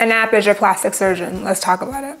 An app is your plastic surgeon. Let's talk about it.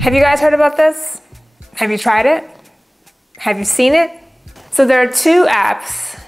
Have you guys heard about this? Have you tried it? Have you seen it? So there are two apps.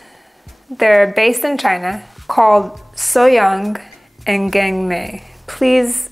They're based in China called Soyoung and Gangmei. Please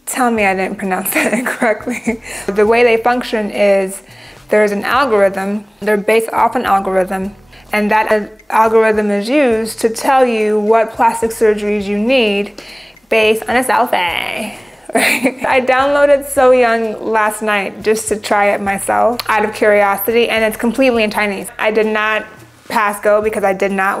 tell me I didn't pronounce that incorrectly. the way they function is there's an algorithm, they're based off an algorithm, and that algorithm is used to tell you what plastic surgeries you need based on a selfie. I downloaded So Young last night just to try it myself out of curiosity and it's completely in Chinese. I did not pass go because I did not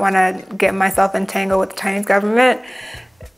want to get myself entangled with the Chinese government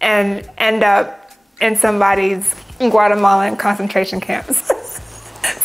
and end up in somebody's Guatemalan concentration camps.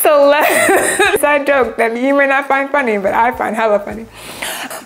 so side joke that you may not find funny, but I find hella funny.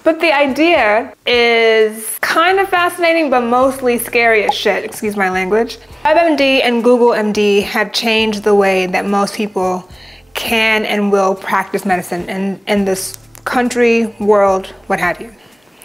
But the idea is kind of fascinating, but mostly scary as shit, excuse my language. WebMD and Google MD have changed the way that most people can and will practice medicine in, in this country, world, what have you.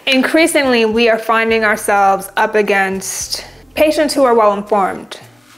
Increasingly, we are finding ourselves up against patients who are well informed,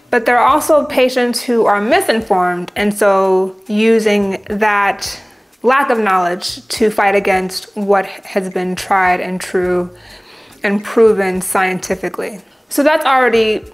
but there are also patients who are misinformed, and so using that lack of knowledge to fight against what has been tried and true and proven scientifically. So that's already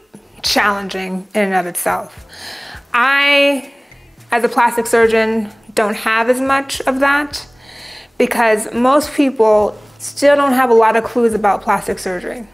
challenging in and of itself. I, as a plastic surgeon, don't have as much of that because most people still don't have a lot of clues about plastic surgery.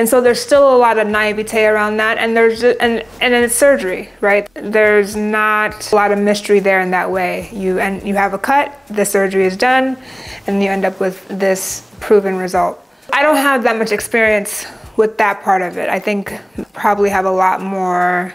And so there's still a lot of naivete around that, and there's just, and and it's surgery, right? There's not a lot of mystery there in that way. You and you have a cut, the surgery is done, and you end up with this proven result. I don't have that much experience with that part of it. I think probably have a lot more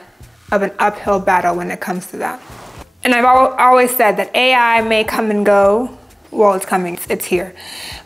of an uphill battle when it comes to that. And I've al always said that AI may come and go well, it's coming, it's here.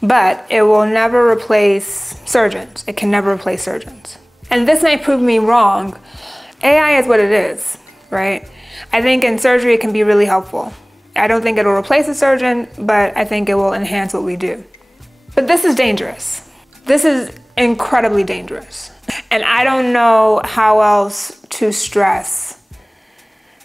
But it will never replace surgeons. It can never replace surgeons. And this may prove me wrong. AI is what it is, right? I think in surgery it can be really helpful. I don't think it'll replace a surgeon, but I think it will enhance what we do. But this is dangerous. This is incredibly dangerous. And I don't know how else to stress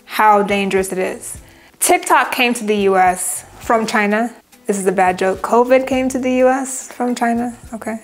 how dangerous it is. TikTok came to the US from China this is a bad joke. COVID came to the US from China, okay?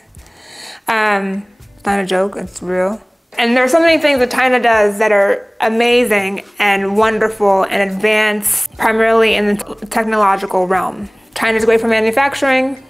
Um, it's not a joke, it's real. And there are so many things that China does that are amazing and wonderful and advanced primarily in the technological realm. China's great for manufacturing.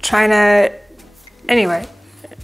China, anyway,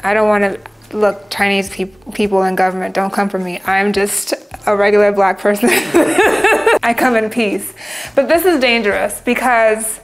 I don't want to look Chinese pe people in government, don't come for me. I'm just a regular black person. I come in peace. But this is dangerous because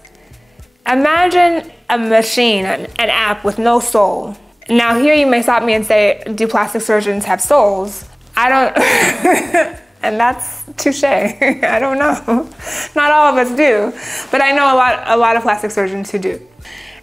Imagine a machine, an, an app with no soul. Now here you may stop me and say, do plastic surgeons have souls? I don't, and that's touche. I don't know. Not all of us do, but I know a lot, a lot of plastic surgeons who do.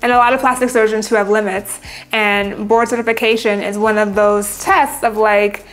And a lot of plastic surgeons who have limits. And board certification is one of those tests of like,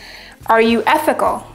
are you ethical,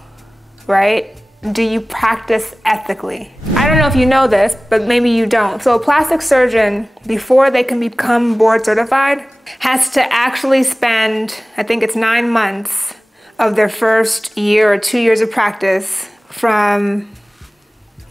right? Do you practice ethically? I don't know if you know this, but maybe you don't. So a plastic surgeon, before they can become board certified, has to actually spend, I think it's nine months of their first year or two years of practice from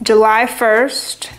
July 1st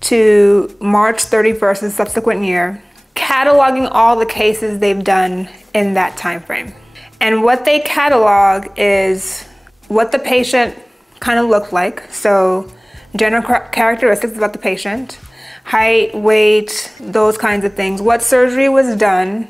to March 31st the subsequent year, cataloging all the cases they've done in that time frame. And what they catalog is what the patient kind of looked like. So general characteristics about the patient, height, weight, those kinds of things, what surgery was done,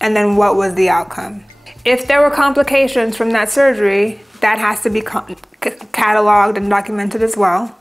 and then what was the outcome. If there were complications from that surgery, that has to be cataloged and documented as well,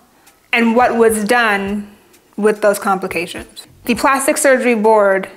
and what was done with those complications. The Plastic Surgery Board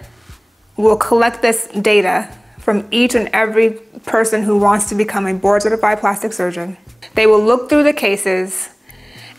will collect this data from each and every person who wants to become a board certified plastic surgeon they will look through the cases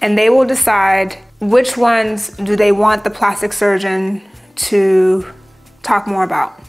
and they will decide which ones do they want the plastic surgeon to talk more about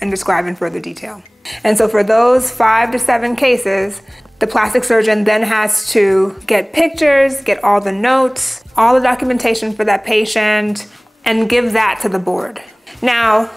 and describe in further detail. And so for those five to seven cases, the plastic surgeon then has to get pictures, get all the notes, all the documentation for that patient and give that to the board. Now,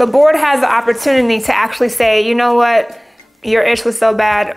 the board has the opportunity to actually say, you know what, your itch was so bad,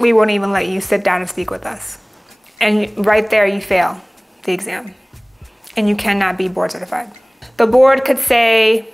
we won't even let you sit down and speak with us. And right there, you fail the exam and you cannot be board certified. The board could say,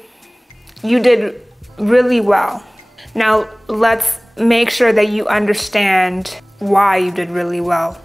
you did really well. Now let's make sure that you understand why you did really well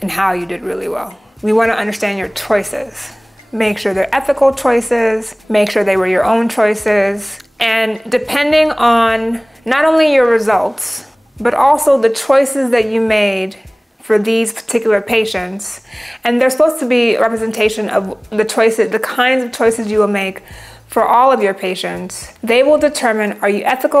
and how you did really well. We want to understand your choices. Make sure they're ethical choices, make sure they were your own choices, and depending on not only your results, but also the choices that you made for these particular patients. And they're supposed to be a representation of the choices, the kinds of choices you will make for all of your patients. They will determine are you ethical,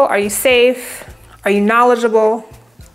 are you safe, are you knowledgeable,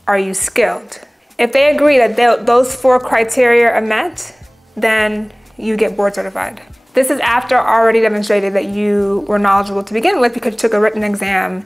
are you skilled. If they agree that they, those four criteria are met, then you get board certified. This is after already demonstrated that you were knowledgeable to begin with because you took a written exam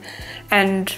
and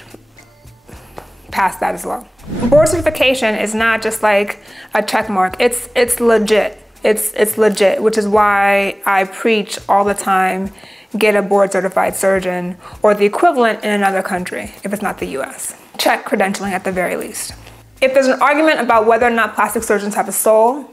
passed that as well. Board certification is not just like a check mark. It's it's legit. It's it's legit, which is why I preach all the time get a board certified surgeon or the equivalent in another country if it's not the US. Check credentialing at the very least. If there's an argument about whether or not plastic surgeons have a soul,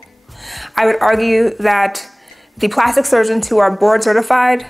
I would argue that the plastic surgeons who are board certified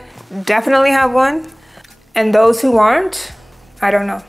definitely have one, and those who aren't, I don't know.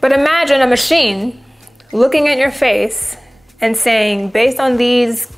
But imagine a machine looking at your face and saying, based on these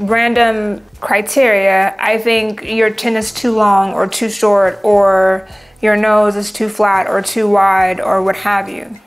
random criteria, I think your chin is too long or too short, or your nose is too flat or too wide, or what have you.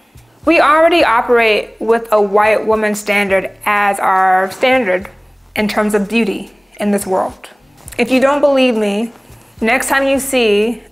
We already operate with a white woman standard as our standard in terms of beauty in this world. If you don't believe me, next time you see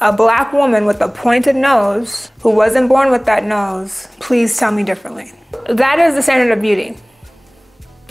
a black woman with a pointed nose who wasn't born with that nose, please tell me differently. That is the standard of beauty,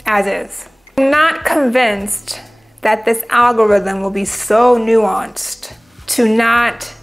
as is. I'm not convinced that this algorithm will be so nuanced to not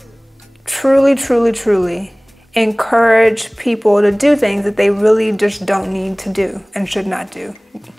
truly, truly, truly encourage people to do things that they really just don't need to do and should not do.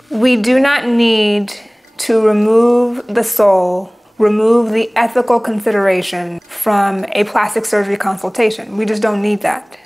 We do not need to remove the soul, remove the ethical consideration from a plastic surgery consultation. We just don't need that.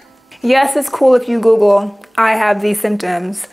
Yes, it's cool if you Google, I have these symptoms,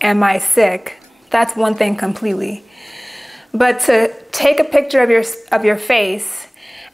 am I sick? That's one thing completely. But to take a picture of your, of your face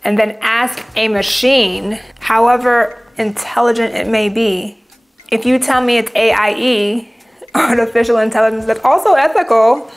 and then ask a machine, however intelligent it may be, if you tell me it's AIE, artificial intelligence, that's also ethical,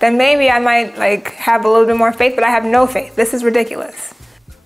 then maybe I might like have a little bit more faith, but I have no faith. This is ridiculous.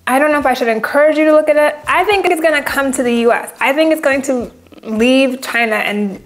I don't know if I should encourage you to look at it. I think it's gonna come to the US. I think it's going to leave China and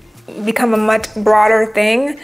become a much broader thing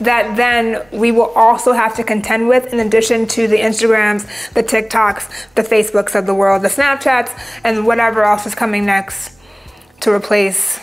that then we will also have to contend with in addition to the Instagrams, the TikToks, the Facebooks of the world, the Snapchats, and whatever else is coming next to replace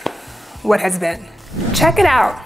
what has been. Check it out.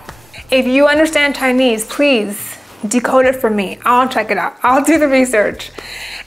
If you understand Chinese, please decode it for me. I'll check it out. I'll do the research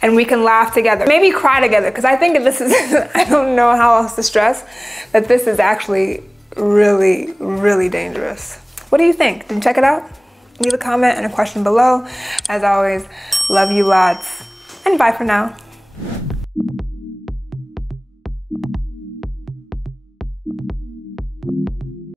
and we can laugh together. Maybe cry together because I think this is, I don't know how else to stress that this is actually really, really dangerous. What do you think? Did you check it out? Leave a comment and a question below. As always, love you lots and bye for now.